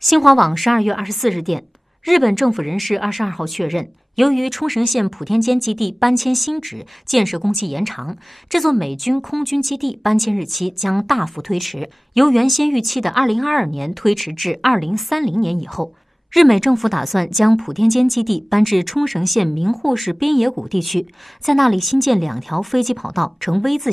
新华网十二月二十四日电，日本政府人士二十二号确认，由于冲绳县普天间基地搬迁新址建设工期延长，这座美军空军基地搬迁日期将大幅推迟，由原先预期的二零二二年推迟至二零三零年以后。日美政府打算将普天间基地搬至冲绳县名护市边野谷地区，在那里新建两条飞机跑道，呈 V 字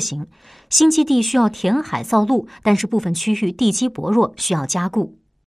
形。新基地需要填海造陆，但是部分区域地基薄弱，需要加固。